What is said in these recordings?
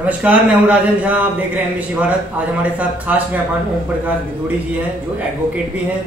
नमस्कार मैं हूँ राजन झा आप देख रहे हैं एमबीसी भारत। आज हमारे साथ खास मेहमान ओम प्रकाश बिदूड़ी जी हैं जो एडवोकेट भी हैं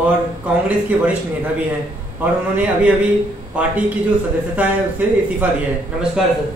और कांग्रेस के वरिष्ठ नेता भी हैं और उन्होंने अभी अभी पार्टी की जो सदस्यता है उससे इस्तीफा दिया है। नमस्कार सर।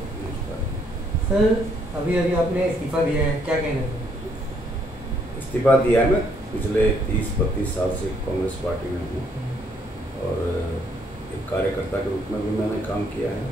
सर अभी अभी आपने इस्तीफा दिया है क्या कहना है? इस्तीफा दिया है मैं पिछले तीस बत्तीस साल से कांग्रेस पार्टी में हूँ और एक कार्यकर्ता के रूप में भी मैंने काम किया है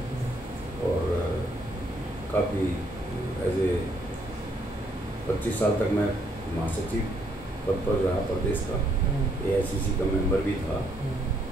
और काफ़ी एज ए पच्चीस साल तक मैं महासचिव पद पर रहा प्रदेश का। ए का मेंबर भी था।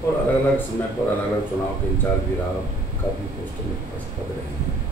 और अलग अलग समय पर अलग अलग चुनाव के इंचार्ज भी रहा। काफ़ी पोस्टों में पद रहे हैं।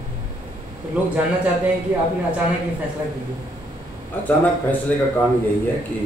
तो लोग जानना चाहते हैं कि आपने अचानक ये फैसला कर दिया अचानक फैसले का कारण यही है कि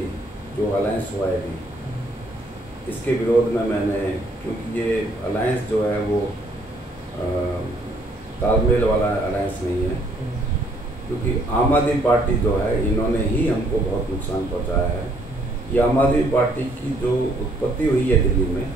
जो अलायंस हुआ है अभी इसके विरोध में मैंने क्योंकि ये अलायंस जो है वो तालमेल वाला अलायंस नहीं है। क्योंकि आम आदमी पार्टी जो है, इन्होंने ही हमको बहुत नुकसान पहुँचाया है। ये आम आदमी पार्टी की जो उत्पत्ति हुई है दिल्ली में,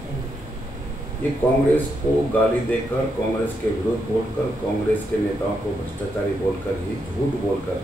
ये कांग्रेस को गाली देकर, कांग्रेस के विरुद्ध बोलकर, कांग्रेस के नेताओं को भ्रष्टाचारी बोलकर ही, झूठ बोलकर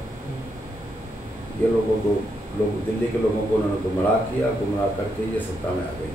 ये लोगों को, लोग, दिल्ली के लोगों को उन्होंने गुमराह किया, गुमराह करके ये सत्ता में आ गई।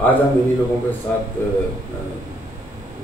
आज हम इन्हीं लोगों के साथ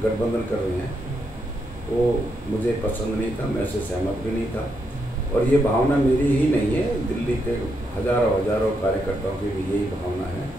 गठबंधन कर रहे हैं। वो मुझे पसंद नहीं था, मैं उससे सहमत भी नहीं था। और ये भावना मेरी ही नहीं है, दिल्ली के हज़ारों हज़ारों कार्यकर्ताओं की भी यही भावना है।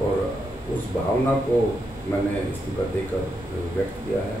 और उस भावना को मैंने इस्तीफा देकर व्यक्त किया है।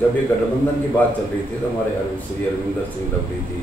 जब ये गठबंधन की बात चल रही थी तो हमारे श्री अरविंदर सिंह लवली जी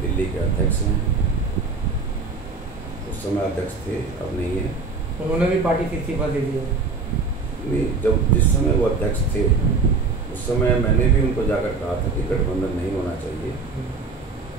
दिल्ली के अध्यक्ष हैं। उस समय अध्यक्ष थे, अब नहीं है। उन्होंने भी पार्टी से इस्तीफा दे दिया नहीं जब जिस समय वो अध्यक्ष थे उस समय मैंने भी उनको जाकर कहा था कि गठबंधन नहीं होना चाहिए।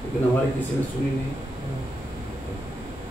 लेकिन हमारी किसी ने सुनी नहीं।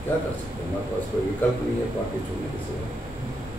क्या कर सकते हमारे पास कोई विकल्प नहीं है पार्टी छोड़ने के सिवा।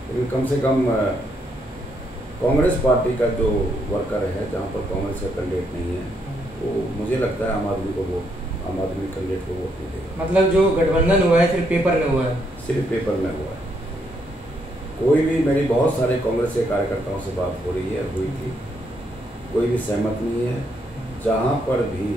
लेकिन कम से कम कांग्रेस पार्टी का जो वर्कर है जहाँ पर कांग्रेस का कैंडिडेट नहीं है वो मुझे लगता है आम आदमी को वोट आम आदमी कैंडिडेट को वोट नहीं देगा। मतलब जो गठबंधन हुआ है सिर्फ़ पेपर में हुआ है? सिर्फ़ पेपर में हुआ है। कोई भी, मेरी बहुत सारे कांग्रेस के कार्यकर्ताओं से बात हो रही है, हुई थी। कोई भी सहमत नहीं है। जहाँ पर भी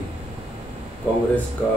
कांग्रेस का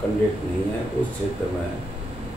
कैंडिडेट नहीं है, उस क्षेत्र में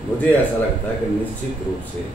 मुझे ऐसा लगता है कि निश्चित रूप से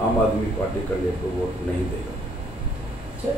आम आदमी पार्टी कैंडिडेट को वोट नहीं देगा। अच्छा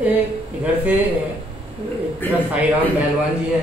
इधर से साई राम पहलवान जी है,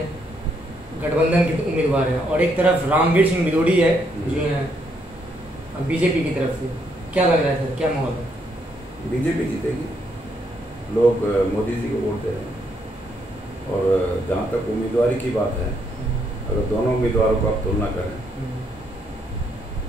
गठबंधन के उम्मीदवार है, और एक तरफ़ रामवीर सिंह बिदोड़ी है, जो है बीजेपी की तरफ़ से। क्या लग रहा है सर? क्या माहौल है? बीजेपी जीतेगी। लोग मोदी जी को वोट दे रहे हैं। और जहाँ तक उम्मीदवारी की बात है अगर दोनों उम्मीदवारों को आप तुलना करें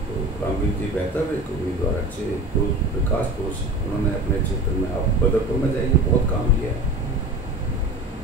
तो रामवीर जी बेहतर एक उम्मीदवार अच्छे पुरुष विकास पुरुष उन्होंने अपने क्षेत्र में आप बदरपुर में जाइए बहुत काम किया है।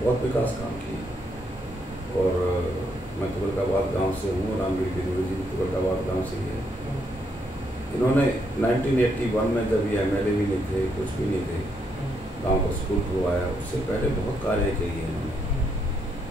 बहुत विकास काम किए और मैं तुगलकाबाद गाँव से हूँ रामवीर गिरी जी तुगलकाबाद गाँव से ही है। इन्होंने 1981 में जब ये एम भी नहीं थे कुछ भी नहीं थे गाँव का स्कूल खुलवाया उससे पहले बहुत कार्य किए इन्होंने।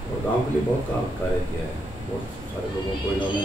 और गाँव के लिए बहुत काम कार्य किया है। बहुत सारे लोगों को इन्होंने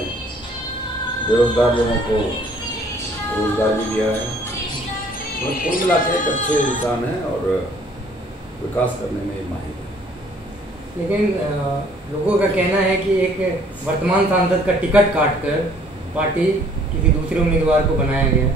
बेरोजगार लोगों को रोज़गार भी दिया है। और कुल मिला के एक अच्छे इंसान हैं और विकास करने में माहिर है। लेकिन लोगों का कहना है कि एक वर्तमान सांसद का टिकट काटकर पार्टी किसी दूसरे उम्मीदवार को बनाया गया।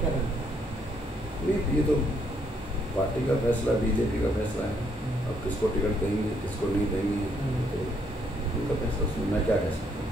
क्या नहीं ये तो पार्टी का फैसला बीजेपी का फैसला है। अब किसको टिकट देंगे किसको नहीं देंगे तो उनका फैसला उसमें मैं क्या कह सकता हूँ?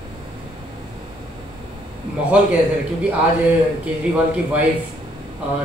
माहौल कैसे है? क्योंकि आज केजरीवाल की वाइफ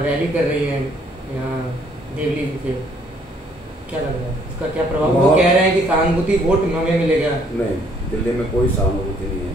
रैली कर रही है यहाँ देवली से क्या लग रहा है? इसका क्या प्रभाव? वो कह रहे हैं कि सहानुभूति वोट हमें मिलेगा। नहीं दिल्ली में कोई सहानुभूति नहीं है।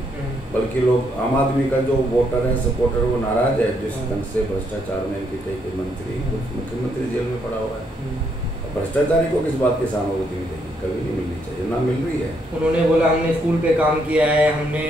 बल्कि लोग आम आदमी का जो वोटर है सपोर्टर वो नाराज़ है जिस हाँ। ढंग से भ्रष्टाचार में इनके कई मंत्री मुख्यमंत्री जेल में पड़ा हुआ है। हाँ। भ्रष्टाचारी को किस बात की सहानुभूति मिलेगी? कभी नहीं मिलनी चाहिए ना मिल रही है। उन्होंने बोला हमने स्कूल पे काम किया है हमने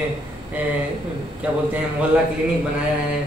ए, क्या बोलते हैं मोहल्ला क्लिनिक बनाया है।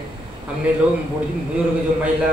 हमने लोग बुज़ुर्ग जो महिला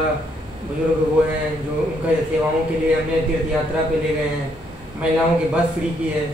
बुज़ुर्ग वो हैं जो उनका सेवाओं के लिए हमने तीर्थ यात्रा पे ले गए हैं। महिलाओं की बस फ्री की है।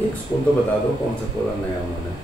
एक स्कूल तो बता दो कौन सा खोला नया उन्होंने?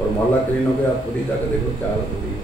और मोहल्ला क्लीन हो गया आप खुद ही जाकर देखो क्या हालत हो रही है।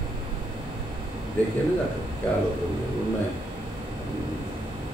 देखिए ना जाकर क्या हालत हो रही है। उनमें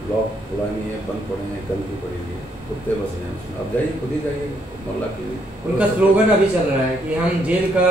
लॉक खुला नहीं है बंद पड़े हैं गंदगी पड़ी हुई है। कुत्ते बस हैं उसमें। अब जाइए खुद ही जाइए मोहल्ला के लिए उनका स्लोगन अभी चल रहा है कि हम जेल का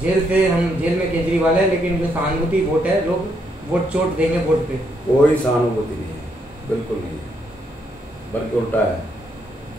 जेल से हम जेल में केजरीवाल है लेकिन जो सहानुभूति वोट है लोग वोट चोट देंगे वोट पे। कोई सहानुभूति नहीं है। बिल्कुल नहीं है। बल्कि उल्टा है।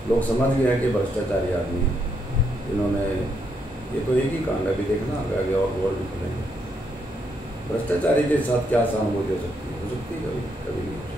लोग समझ गए हैं कि भ्रष्टाचारी आदमी इन्होंने ये तो एक ही कांड है अभी देखना आगे आगे और और भी खुलेंगे भ्रष्टाचारी के साथ क्या सहानुभूति हो सकती है? हो सकती है कभी कभी नहीं हो सकती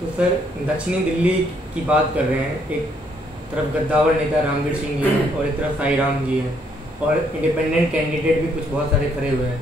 तो सर दक्षिणी दिल्ली की बात कर रहे हैं एक तरफ़ गद्दावर नेता रामवीर सिंह जी हैं और एक तरफ़ साई राम जी हैं और इंडिपेंडेंट कैंडिडेट भी कुछ बहुत सारे खड़े हुए हैं।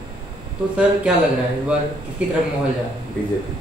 तो सर क्या लग रहा है इस बार किसकी तरफ़ माहौल जा रहा है? बीजेपी।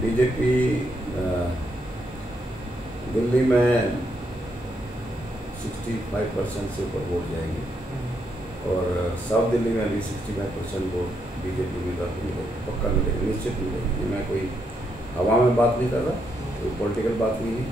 बीजेपी। दिल्ली में 65 परसेंट से ऊपर वोट जाएँगे। और साउथ दिल्ली में भी 65 परसेंट वोट बीजेपी उम्मीदवार को मिलेगी पक्का मिलेगी निश्चित मिलेगी। ये मैं कोई हवा में बात नहीं कर रहा कोई पॉलिटिकल बात नहीं है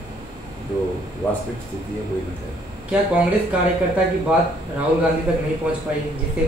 जो वास्तविक स्थिति है वही मैं क्या कांग्रेस कार्यकर्ता की बात राहुल गांधी तक नहीं पहुँच पाई? जिससे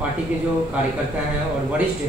पार्टी के जो कार्यकर्ता हैं और वरिष्ठ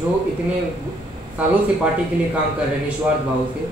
जो इतने सालों से पार्टी के लिए काम कर रहे हैं निस्वार्थ भाव से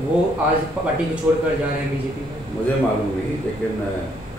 वो आज पार्टी को छोड़कर जा रहे हैं बीजेपी में। मुझे मालूम नहीं लेकिन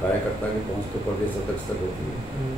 कार्यकर्ता की पहुँच तो प्रदेश अध्यक्ष तक होती है। हम्म,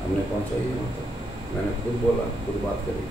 हमने पहुंचाई है वहाँ तक? मैंने खुद बोला खुद बात करी।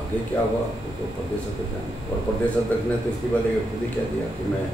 आगे क्या हुआ वो तो प्रदेश अध्यक्ष जाने और प्रदेश अध्यक्ष ने तो इस्तीफा देकर खुद ही कह दिया कि मैं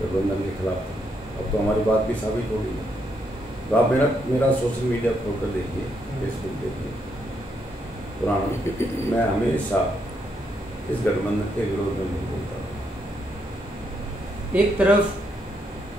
गठबंधन के खिलाफ था अब तो हमारी बात भी साबित हो गई है। तो आप मेरा मेरा सोशल मीडिया खोल कर देखिए फेसबुक देखिए। पुराना। मैं हमेशा इस गठबंधन के विरोध में नहीं बोलता एक तरफ़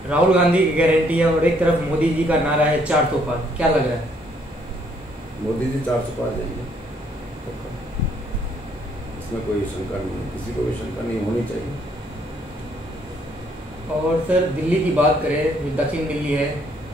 राहुल गांधी की गारंटी है और एक तरफ़ मोदी जी का नारा है चार तो पार क्या लग रहा है? मोदी जी चार सौ पार जाएँगे इसमें कोई शंका नहीं है। किसी को भी शंका नहीं होनी चाहिए। और सर दिल्ली की बात करें जो दक्षिण दिल्ली है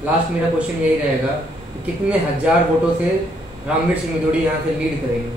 लास्ट मेरा क्वेश्चन यही रहेगा कि कितने हज़ार वोटों से रामवीर सिंह भदौड़ी यहाँ से लीड करेंगे?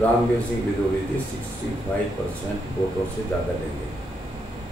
Ramvir Singh Bidhuri ji sixty five percent वोटों से ज़्यादा लेंगे।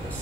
बस।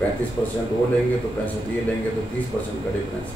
पैंतीस परसेंट वो लेंगे तो पैंसठ ये लेंगे तो तीस परसेंट का डिफरेंस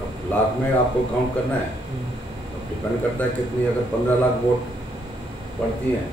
अब लाख में आपको काउंट करना है। अब डिपेंड करता है कितनी अगर पंद्रह लाख वोट पड़ती हैं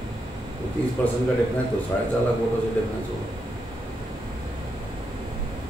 तो तीस परसेंट का डिफरेंस तो साढ़े चार लाख वोटों से डिफरेंस होगा।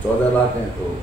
चौदह लाख हैं तो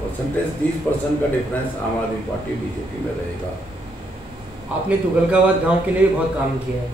परसेंटेज तीस परसेंट का डिफरेंस आम आदमी पार्टी बीजेपी में रहेगा। आपने तुगलकाबाद गाँव के लिए भी बहुत काम किया है।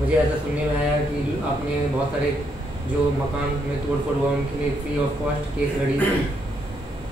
मुझे ऐसा सुनने में आया कि आपने बहुत सारे जो मकान में तोड़ फोड़ हुआ, उनके लिए फ्री ऑफ़ कॉस्ट केस लड़ी थी।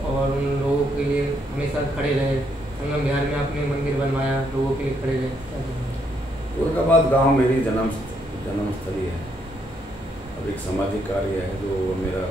और उन लोगों के लिए हमेशा खड़े रहे। संगम बिहार में आपने मंदिर बनवाया, लोगों के लिए खड़े रहे? औरंगाबाद गाँव मेरी जन्म, जन्मस्थली है। अब एक सामाजिक कार्य है जो मेरा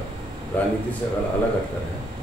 राजनीति से अलग हटकर है।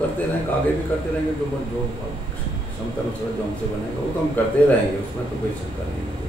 करते रहेंगे आगे भी करते रहेंगे जो जो क्षमता अनुसार जो हमसे बनेगा वो तो हम करते रहेंगे उसमें तो कोई शंका नहीं मुझे।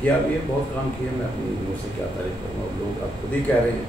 किया भी है बहुत काम किया मैं अपनी मुँह से क्या तारीफ़ करूँगा अब लोग आप खुद ही कह रहे हैं।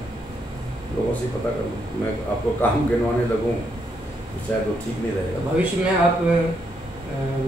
लोगों से पता कर लूँ। मैं आपको काम गिनवाने लगूँ तो शायद वो ठीक नहीं रहेगा। भविष्य में आप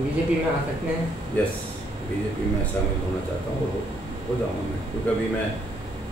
बीजेपी में आ सकते हैं। यस बीजेपी में शामिल होना चाहता हूँ और हो, हो जाऊँगा मैं। क्योंकि अभी मैं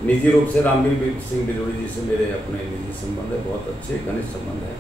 निजी रूप से रामवीर सिंह बिदोड़ी जी से मेरे अपने निजी संबंध है बहुत अच्छे घनिष्ठ संबंध है।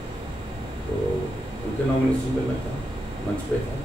तो उनके नॉमिनेशन में मैं था, मंच पे था।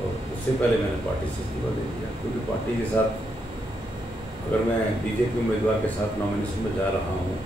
और उससे पहले मैंने पार्टी से इस्तीफा दे दिया, क्योंकि पार्टी के साथ अगर मैं बीजेपी उम्मीदवार के साथ नॉमिनेशन में जा रहा हूँ,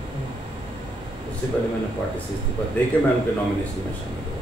उससे पहले मैंने पार्टी से इस्तीफा दे के मैं उनके नॉमिनेशन में शामिल हुआ।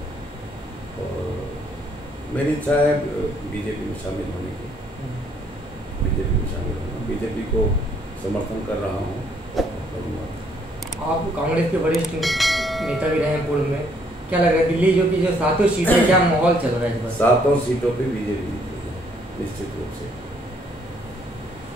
और मेरी इच्छा है बीजेपी में शामिल होने की। बीजेपी में शामिल होना। बीजेपी को समर्थन कर रहा हूँ। आप कांग्रेस के वरिष्ठ नेता भी रहे हैं पूर्व में। क्या लग रहा है दिल्ली जो की जो सातों सीटें क्या माहौल चल रहा है इस बार? सातों सीटों पे बीजेपी निश्चित रूप से।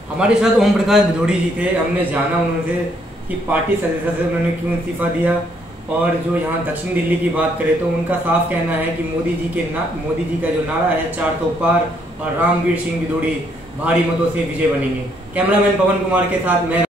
हमारे साथ ओम प्रकाश भदौड़ी जी थे हमने जाना उनसे कि पार्टी सदस्य से उन्होंने क्यों इस्तीफा दिया? और जो यहाँ दक्षिण दिल्ली की बात करें तो उनका साफ़ कहना है कि मोदी जी के ना मोदी जी का जो नारा है चार तो पार और रामवीर सिंह भदौड़ी भारी मतों से विजय बनेंगे। कैमरामैन पवन कुमार के साथ मैं